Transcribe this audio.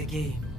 the game.